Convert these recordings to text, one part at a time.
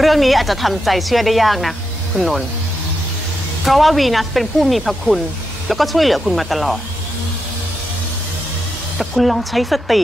เรื่องนี้อาจจะทำใจเชื่อได้ยากนะ คุณนนท์เพราะว่าวีนัสเป็นผู้มีพระคุณ แล้วก็ช่วยเหลือคุณมาตลอด แต่คุณลองใช้สติ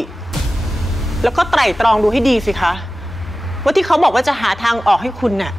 แล้วก็ไตร่ตรองดูให้ดีสิคะ ว่าที่เขาบอกว่าจะหาทางออกให้คุณน่ะ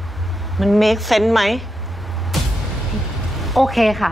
มัน make sense ไหม โอเคค่ะ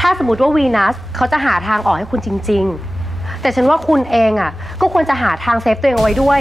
ถ้าสมมติว่าวีนัสเขาจะหาทางออกให้คุณจริง ๆ แต่ฉันว่าคุณเองอะ ก็ควรจะหาทาง save ตัวเองเอาไว้ด้วย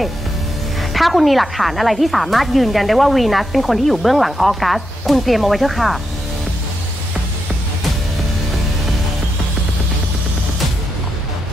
ถ้าคุณมีหลักฐานอะไรที่สามารถยืนยันได้ว่าวีนัสเป็นคนที่อยู่เบื้องหลังออกัส คุณเตรียมเอาไว้เถอะค่ะ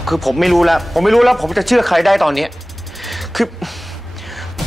คือผมไม่รู้แล้ว ผมไม่รู้แล้ว ผมจะเชื่อใครได้ตอนนี้ คือ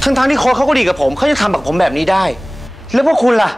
ทั้งๆที่โค้ชเขาก็ดีกับผมเขายังทำกับผมแบบนี้ได้ แล้วพวกคุณล่ะ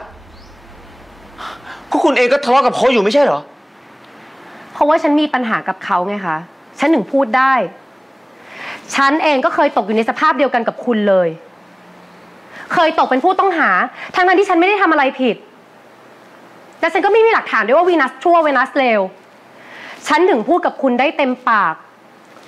ก็คุณเองก็ทะเลาะกับโค้ชอยู่ไม่ใช่เหรอ เพราะว่าฉันมีปัญหากับเขาไงคะ ฉันถึงพูดได้ ฉันเองก็เคยตกอยู่ในสภาพเดียวกันกับคุณเลย เคยตกเป็นผู้ต้องหา ทั้งนั้นที่ฉันไม่ได้ทำอะไรผิด และฉันก็ไม่มีหลักฐานด้วยว่าวีนัสชั่ววีนัสเลว ฉันถึงพูดกับคุณได้เต็มปาก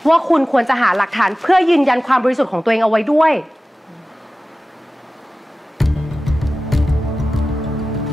ว่าคุณควรจะหาหลักฐานเพื่อยืนยันความบริสุทธิ์ของตัวเองเอาไว้ด้วย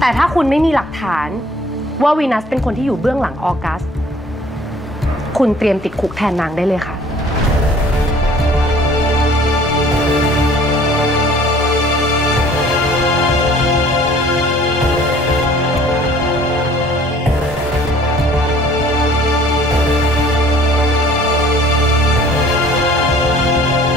แต่ถ้าคุณไม่มีหลักฐานว่าวีนัสเป็นคนที่อยู่เบื้องหลังออกัส คุณเตรียมติดคุกแทนนางได้เลยค่ะ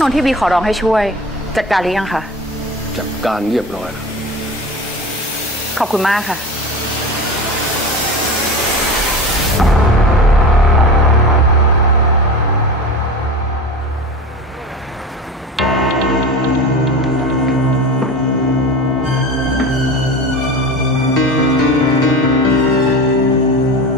นนที่บีขอร้องให้ช่วย จัดการหรือยังคะ จัดการเรียบร้อยแล้ว ขอบคุณมากค่ะ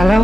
าแล้ว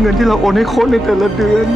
เงินที่เราโอนให้โค้ชในแต่ละเดือน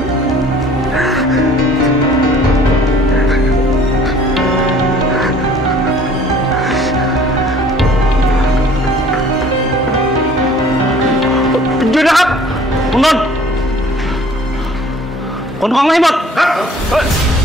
ขนของมาให้หมดครับ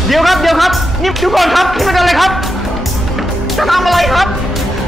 เดี๋ยวครับเดี๋ยวครับนี่เดี๋ยวก่อนครับนี่มันอะไรครับ จะทำอะไรครับ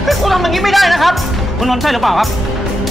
ให้คุณทำอย่างนี้ไม่ได้นะครับคุณนนท์ใช่หรือเปล่าครับ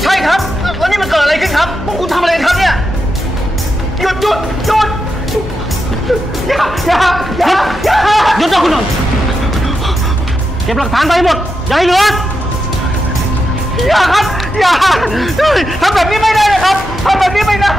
ใช่ครับแล้วนี่มันเกิดอะไรขึ้นครับพวกคุณทำอะไรครับเนี่ยหยุดหยุดหยุดอย่าอย่าอย่าอย่าหยุดนะคุณนนท์เก็บหลักฐานไปให้หมดอย่าให้เหลืออย่าครับอย่าเฮ้ยทำแบบนี้ไม่ได้นะครับทำแบบนี้ไม่ได้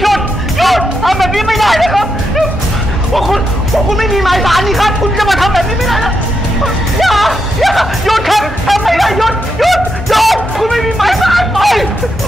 หยุดหยุดทำแบบ นี้ไม่ได้นะครับพวกคุณพวกคุณไม่มีหมายสารนี่ครับ คุณจะมาทำแบบนี้ไม่ได้นะอย่าอย่าหยุดครับทำไม่ได้หยุดหยุดหยุดคุณไม่มีหมายสารปล่อย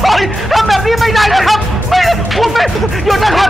ปล่อยทำแบบนี้ไม่ได้นะครับ ไม่คุณไม่หยุดนะครับ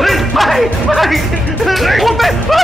ไม่ไม่คุณไม่ไม่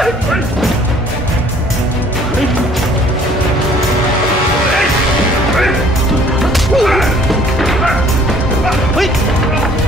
เฮ้ย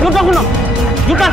หยุดก่อนคุณหนุ่มหยุดก่อน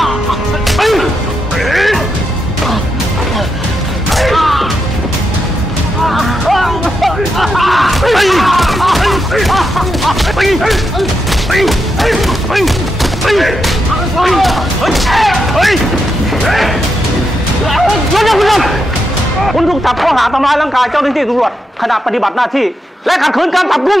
คุณถูกจับข้อหาทำร้ายร่างกายเจ้าหน้าที่ตำรวจขณะปฏิบัติหน้าที่ และขัดขืนการจับกุม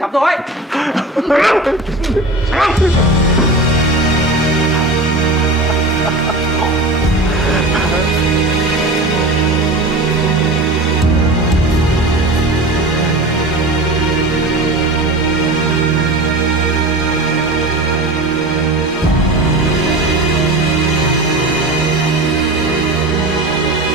จับตัวไว้